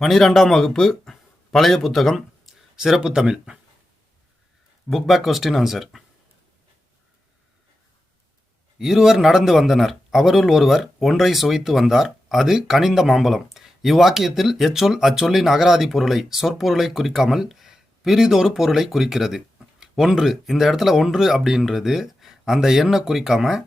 பனிரெண்டாம் வகுப்பு பழைய புத்தகம் சிறப்பு Tamil. Book back question answer இருவர் நடந்து வந்தனர். அவருள் ஒருவர் ஒன்றை சுவைத்து வந்தார். அது கனிந்த மாம்பழம். இவ்வாக்கியத்தில் எச்சொல் அச்சொல்லின் அகராதி பொருளை சொற்பொருளை குறிக்காமல் பிரிதொரு பொருளை குறிக்கிறது. ஒன்று இந்த இடத்துல ஒன்று அப்படின்றது அந்த எண்ணை குறிக்காம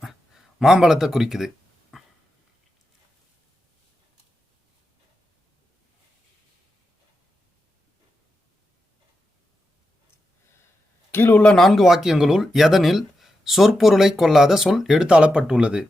மாம்பழத்தை குறிக்குது. கீழுள்ள நான்கு வாக்கியங்களுள் எதனில் சொற்பொருளை கொள்ளாத சொல் எடுத்தாளப்பட்டுள்ளது.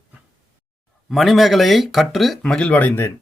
மணிமேகலையை கற்று மகிழ்வடைந்தேன்.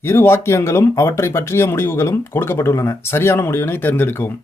இரு வாக்கியங்களும் அவற்றை பற்றிய முடிவுகளும் கொடுக்கப்பட்டுள்ளன. சரியான முடிவினை தேர்ந்தெடுக்கவும்.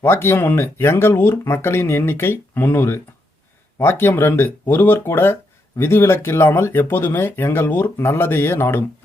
வாக்கியம் ஒன்று எங்கள் ஊர் மக்களின் எண்ணிக்கை முந்நூறு வாக்கியம் ரெண்டு ஒருவர் கூட விதிவிலக்கில்லாமல் எப்போதுமே எங்கள் ஊர் நல்லதையே நாடும்.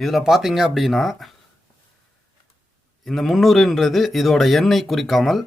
இதில் பார்த்தீங்க அப்படின்னா இந்த முந்நூறுன்றது இதோட எண்ணை குறிக்காமல்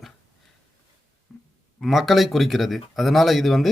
மக்களை குறிக்கிறது. அதனால் இது வந்து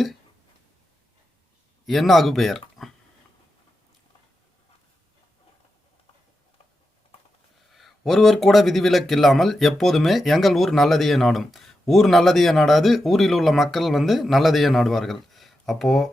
எண்ணாகு பெயர். ஒருவர் கூட விதிவிலக்கு இல்லாமல் எப்போதுமே எங்கள் ஊர் நல்லதையே நாடும். ஊர் நல்லதையே நாடாது ஊரில் உள்ள மக்கள் வந்து நல்லதையே நாடுவார்கள். அப்போது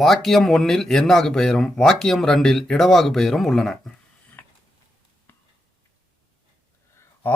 வாக்கியம் ஒன்றில் எண்ணாகு பெயரும் வாக்கியம் ரெண்டில் இடவாகு பெயரும் உள்ளன.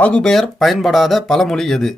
ஆகுபெயர் பயன்படாத பழமொழி எது?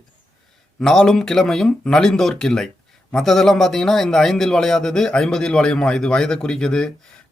நாளும் கிழமையும் நலிந்தோர்க்கில்லை. மற்றதெல்லாம் பார்த்தீங்கன்னா இந்த ஐந்தில் வளையாதது ஐம்பதில் வளையுமா? இது வயதை குறிக்குது.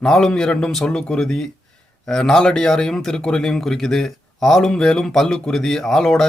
நாளும் இரண்டும் சொல்லுக்குருதி நாலடியாரையும் திருக்குறளையும் குறிக்குது. ஆளும் வேலும் பல்லு குருதி ஆளோட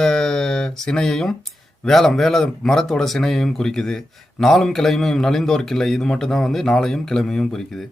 சினையையும் வேலம் வேல மரத்தோட சினையையும் குறிக்குது. நாளும் கிழமையும் நலிந்தோர்க்கில்லை இது மட்டும்தான் வந்து நாளையும் கிழமையும் குறிக்குது.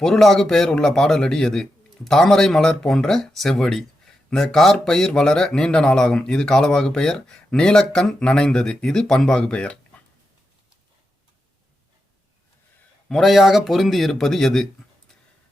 பொருளாகு பெயர் உள்ள பாடலடி எது? தாமரை மலர் போன்ற செவ்வடி. இந்த கார் பயிர் வளர நீண்ட நாளாகும். இது காலவாகு பெயர். நீலக்கண் நனைந்தது. இது பண்பாகு பெயர். முறையாக பொருந்தி இருப்பது எது?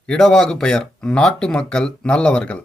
இடவாகு பெயர். நாட்டு மக்கள் நல்லவர்கள்.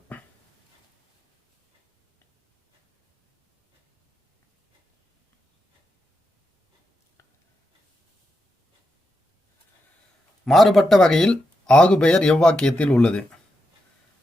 மாறுபட்ட வகையில் ஆகுபெயர் எவ்வாக்கியத்தில் உள்ளது?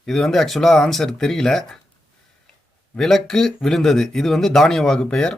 இது வந்து ஆக்சுவலாக ஆன்சர் தெரியல. விளக்கு விழுந்தது. இது வந்து தானியவாகு பெயர்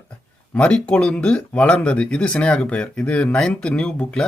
மறிக்கொழுந்து வளர்ந்தது. இது சினையாகு பெயர் இது நைன்த் நியூ புக்கில்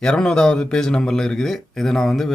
இரநூறாவது பேஜ் நம்பரில் இருக்குது. இதை நான் வந்து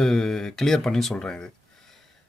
கிளியர் பண்ணி சொல்கிறேன் இது.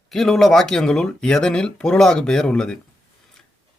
கீழே உள்ள வாக்கியங்களுள் எதனில் பொருளாகு பெயர் உள்ளது?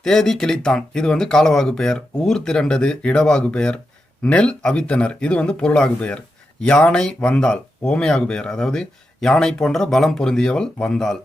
தேதி கிளித்தான் இது வந்து காலவாகு பெயர் ஊர் திரண்டது இடவாகு பெயர் நெல் அவித்தனர். இது வந்து பொருளாகு பெயர் யானை வந்தாள் ஓமையாகு பெயர் அதாவது யானை போன்ற பலம் பொருந்தியவள் வந்தாள்.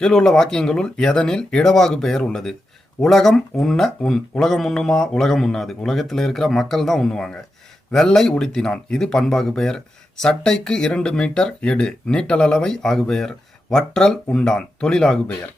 கீழுள்ள வாக்கியங்களுள் எதனில் இடவாகு பெயர் உள்ளது? உலகம் உண்ண உண். உலகம் உண்ணுமா? உலகம் உண்ணாது. உலகத்தில் இருக்கிற மக்கள் தான் உண்ணுவாங்க. வெள்ளை உடுத்தினான். இது பண்பாகு பெயர் சட்டைக்கு இரண்டு மீட்டர் எடு. நீட்டளவை ஆகு பெயர் வற்றல் உண்டான். தொழிலாகு பெயர்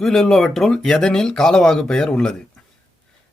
கீழுள்ளவற்றுள் எதனில் காலவாகு பெயர் உள்ளது?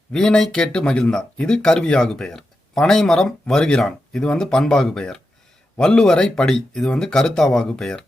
வீணை கேட்டு மகிழ்ந்தான் இது கருவியாகு பெயர். பனைமரம் வருகிறான். இது வந்து பண்பாகு பெயர். வள்ளுவரை படி. இது வந்து கருத்தாவாகு பெயர்.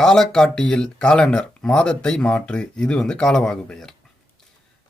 காலக்காட்டியில் காலண்டர். மாதத்தை மாற்று. இது வந்து காலவாகு பெயர்.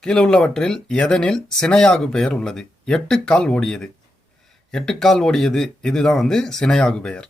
கீழே உள்ளவற்றில் எதனில் சினையாகு பெயர் உள்ளது? எட்டுக்கால் ஓடியது. எட்டுக்கால் ஓடியது. இதுதான் வந்து சினையாகு பெயர்.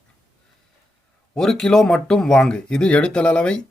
ஒரு கிலோ மட்டும் வாங்கு. இது எழுத்தளவை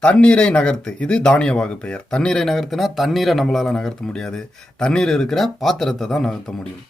தண்ணீரை நகர்த்து இது தானிய வாகு பெயர். தண்ணீரை நகர்த்துனா தண்ணீரை நம்மளால நகர்த்த முடியாது. தண்ணீர் இருக்கிற பாத்திரத்தை தான் நகர்த்த முடியும்.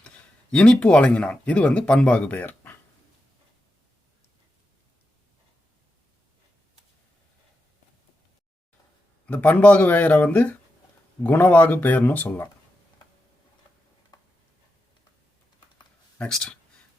இனிப்பு வழங்கினான். இது வந்து பண்பாகு பெயர். இந்த பண்பாகு பெயரை வந்து குணவாகு பெயர்னு சொல்லலாம். நெக்ஸ்ட்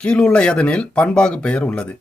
கீழுள்ள எதனில் பண்பாகு பெயர் உள்ளது.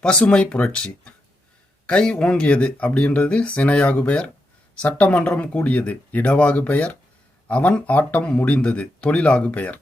பசுமை புரட்சி. கை ஓங்கியது அப்படின்றது சினையாகு பெயர் சட்டமன்றம் கூடியது இடவாகு பெயர் அவன் ஆட்டம் முடிந்தது தொழிலாகு பெயர்.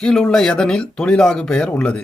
கீழுள்ள எதனில் தொழிலாகு பெயர் உள்ளது?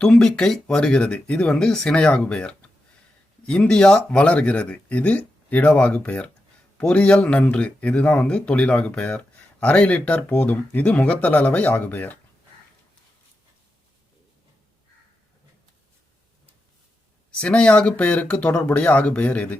தும்பிக்கை வருகிறது இது வந்து சினையாகு பெயர். இந்தியா வளர்கிறது இது இடவாகு பெயர். பொறியியல் நன்று இதுதான் வந்து தொழிலாகு பெயர். அரை லிட்டர் போதும் இது முகத்தளவை ஆகு பெயர். சினையாகு பெயருக்கு தொடர்புடைய ஆகு பெயர் எது?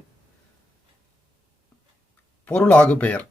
பொருளாகு பெயர்.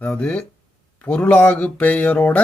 அதாவது பொருளாகு பெயரோட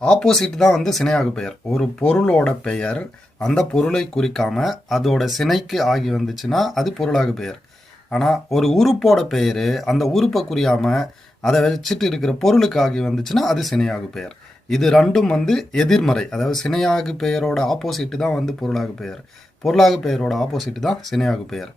ஆப்போசிட் தான் வந்து சினையாகு பெயர். ஒரு பொருளோட பெயர் அந்த பொருளை குறிக்காம அதோட சினைக்கு ஆகி வந்துச்சுன்னா அது பொருளாகு பெயர். ஆனால் ஒரு உறுப்போட பெயர் அந்த உறுப்பை குறியாம அதை வச்சுட்டு இருக்கிற பொருளுக்கு ஆகி வந்துச்சுன்னா அது சினையாகு பெயர். இது ரெண்டும் வந்து எதிர்மறை. அதாவது சினையாகு பெயரோட ஆப்போசிட் தான் வந்து பொருளாகு பெயர். பொருளாகு பெயரோட ஆப்போசிட் தான் சினையாகு பெயர்.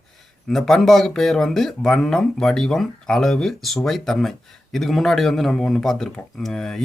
இந்த பண்பாகு பெயர் வந்து வண்ணம் வடிவம் அளவு சுவை தன்மை. இதுக்கு முன்னாடி வந்து நம்ம ஒன்று பார்த்துருப்போம்.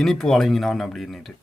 இனிப்பு வழங்கினான் அப்படின்ட்டு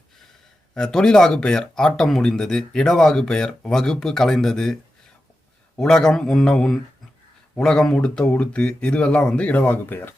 தொழிலாகு பெயர் ஆட்டம் முடிந்தது இடவாகு பெயர் வகுப்பு கலைந்தது உலகம் உண்ண உண் உலகம் உடுத்த உடுத்து இதுவெல்லாம் வந்து இடவாகு பெயர்.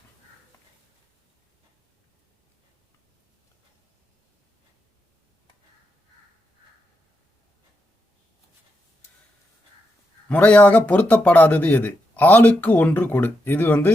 முறையாக பொருத்தப்படாதது எது? ஆளுக்கு ஒன்று கொடு. இது வந்து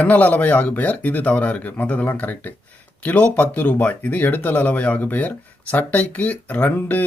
எண்ணல் அளவை ஆகு பெயர் இது தவறா இருக்கு. மற்றதெல்லாம் கரெக்டு கிலோ பத்து ரூபாய். இது எடுத்தல் அளவை ஆகு பெயர் சட்டைக்கு ரெண்டு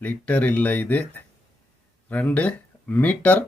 லிட்டர் இல்லை இது. ரெண்டு மீட்டர்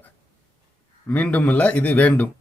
மீண்டும் இல்லை. இது வேண்டும்.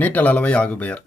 நீட்டல் அளவை ஆகு பெயர்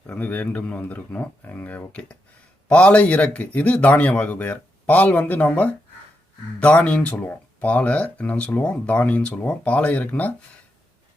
இது வந்து வேண்டும்னு வந்திருக்கணும். எங்கே ஓகே பாலை இறக்கு. இது தானிய வகு பெயர் பால் வந்து நம்ம தானின்னு சொல்லுவோம். பாலை என்னன்னு சொல்லுவோம் தானின்னு சொல்லுவோம். பாலை இறக்குனா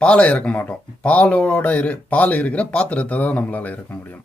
பாலை இறக்க மாட்டோம். பாலோட இரு பால் இருக்கிற பாத்திரத்தை தான் நம்மளால இறக்க முடியும்.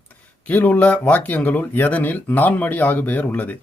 கீழுள்ள வாக்கியங்களுள் எதனில் நான்மடி ஆகு பெயர் உள்ளது?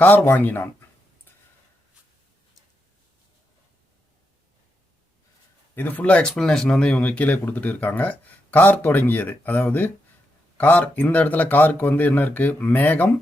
கார் வாங்கினான். இது ஃபுல்லாக எக்ஸ்பிளனேஷன் வந்து இவங்க கீழே கொடுத்துட்டு இருக்காங்க. கார் தொடங்கியது. அதாவது கார் இந்த இடத்துல காருக்கு வந்து என்ன இருக்கு? மேகம்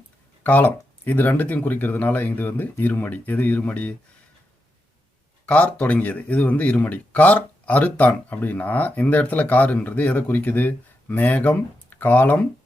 காலம். இது ரெண்டுத்தையும் குறிக்கிறதுனால இது வந்து இருமடி. எது இருமடி? கார் தொடங்கியது. இது வந்து இருமடி. கார் அறுத்தான் அப்படின்னா இந்த இடத்துல கார்ன்றது எதை குறிக்குது? மேகம் காலம்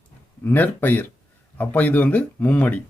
நெற்பயிர். அப்போ இது வந்து மும்மடி.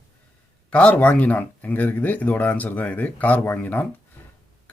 கார் வாங்கினான். எங்கே இருக்குது? இதோட ஆன்சர் தான் இது. கார் வாங்கினான்.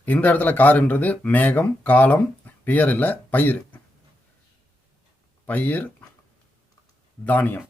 இந்த இடத்துல கார்ன்றது மேகம் காலம் பியர் இல்லை பயிர். பயிர் தானியம்.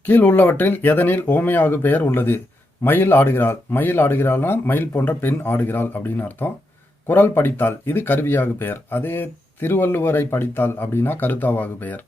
கீழ் உள்ளவற்றில் எதனில் ஓமையாகு பெயர் உள்ளது? மயில் ஆடுகிறாள் மயில் ஆடுகிறாள்னா மயில் போன்ற பெண் ஆடுகிறாள் அப்படின்னு அர்த்தம். குரல் படித்தாள் இது கருவியாகு பெயர். அதே திருவள்ளுவரை படித்தாள் அப்படின்னா கருத்தாவாகு பெயர்.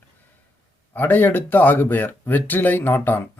அடையெடுத்த ஆகு பெயர் வெற்றிலை நாட்டான்.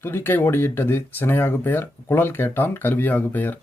துதிக்கை ஓடியிட்டது சினையாகு பெயர் குழல் கேட்டான் கருவியாகு பெயர்.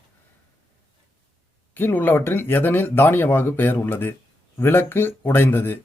கீழ் உள்ளவற்றில் எதனில் தானியவாகு பெயர் உள்ளது? விளக்கு உடைந்தது.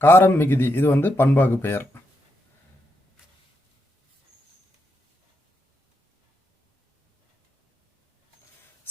காரம் மிகுதி இது வந்து பண்பாகு பெயர்.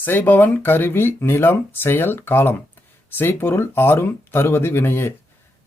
செய்பவன் கருவி நிலம் செயல் காலம். செய்பொருள் ஆறும் தருவது வினையே.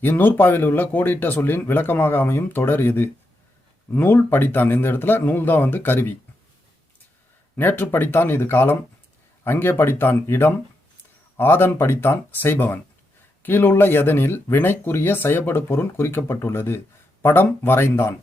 இந்நூற்பாவில் உள்ள கோடிட்ட சொல்லின் விளக்கமாக அமையும் தொடர் இது. நூல் படித்தான். இந்த இடத்துல நூல் தான் வந்து கருவி. நேற்று படித்தான் இது காலம். அங்கே படித்தான் இடம். ஆதன் படித்தான் செய்பவன். கீழுள்ள எதனில் வினைக்குரிய செயப்படு பொருள் குறிக்கப்பட்டுள்ளது. படம் வரைந்தான்.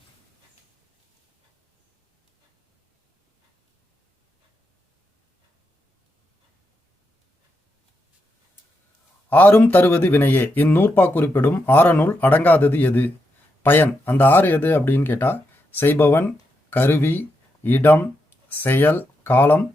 ஆறும் தருவது வினையே. இந்நூற்பா குறிப்பிடும் ஆறனுள் அடங்காதது எது? பயன். அந்த ஆறு எது அப்படின்னு கேட்டால் செய்பவன் கருவி இடம் செயல் காலம்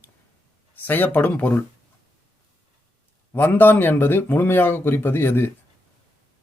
செய்யப்படும் பொருள். வந்தான் என்பது முழுமையாக குறிப்பது எது?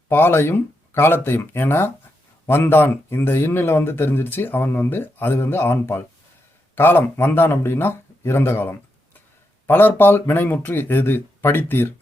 பாலையும் காலத்தையும். ஏன்னா வந்தான். இந்த இன்னில் வந்து தெரிஞ்சிருச்சு. அவன் வந்து அது வந்து ஆண் பால். காலம். வந்தான் அப்படின்னா இறந்த காலம். பலர்பால் வினைமுற்று எது? படித்தீர்.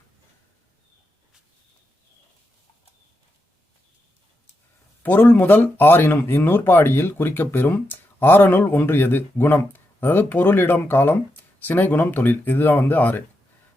பொருள் முதல் ஆறினும் இந்நூற்பாடியில் குறிக்கப்பெறும் ஆறனுள் ஒன்று எது? குணம். அதாவது பொருளிடம் காலம் சினை குணம் தொழில். இதுதான் வந்து ஆறு.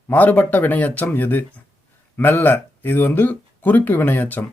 மாறுபட்ட வினையச்சம் எது? மெல்ல. இது வந்து குறிப்பு வினையச்சம்.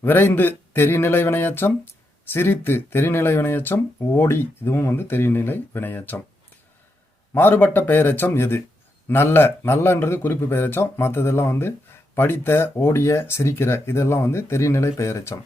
விரைந்து தெரிநிலை வினையச்சம் சிரித்து தெரிநிலை வினையச்சம் ஓடி. இதுவும் வந்து தெரிநிலை வினையச்சம். மாறுபட்ட பெயரச்சம் எது? நல்ல. நல்லன்றது குறிப்பு பெயரச்சம். மற்றதெல்லாம் வந்து படித்த ஓடிய சிரிக்கிற. இதெல்லாம் வந்து தெரிநிலை பெயரச்சம்.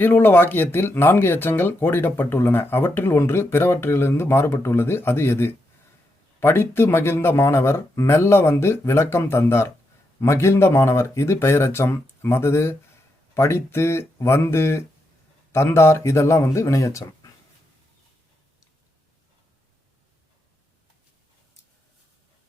கீழுள்ள வாக்கியத்தில் நான்கு எச்சங்கள் கோடிடப்பட்டுள்ளன. அவற்றில் ஒன்று பிறவற்றிலிருந்து மாறுபட்டுள்ளது. அது எது? படித்து மகிழ்ந்த மாணவர் மெல்ல வந்து விளக்கம் தந்தார். மகிழ்ந்த மாணவர் இது பெயரச்சம். மதது படித்து வந்து தந்தார் இதெல்லாம் வந்து வினையச்சம்.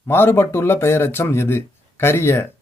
மாறுபட்டுள்ள பெயரச்சம் எது? கரிய.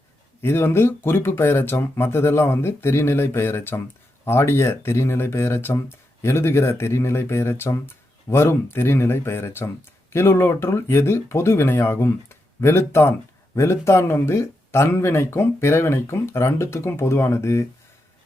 இது வந்து குறிப்பு பெயரச்சம். மற்றதெல்லாம் வந்து தெரிநிலை பெயரச்சம். ஆடிய தெரிநிலை பெயரச்சம் எழுதுகிற தெரிநிலை பெயரச்சம் வரும் தெரிநிலை பெயரச்சம். கீழுள்ளவற்றுள் எது பொது வினையாகும்? வெளுத்தான். வெளுத்தான் வந்து தன்வினைக்கும் பிறவினைக்கும் ரெண்டுத்துக்கும் பொதுவானது.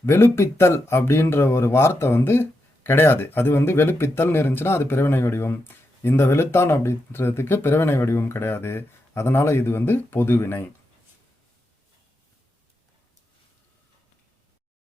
வெளுப்பித்தல் அப்படின்ற ஒரு வார்த்தை வந்து கிடையாது. அது வந்து வெளுப்பித்தல்னு இருந்துச்சுன்னா அது பிறவினை வடிவம். இந்த வெளுத்தான் அப்படின்றதுக்கு பிறவினை வடிவம் கிடையாது. அதனால் இது வந்து பொதுவினை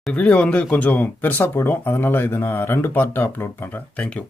வீடியோ வந்து கொஞ்சம் பெருசாக போயிடும். அதனால் இதை நான் ரெண்டு பார்ட்டாக அப்லோட் பண்ணுறேன் தேங்க்யூ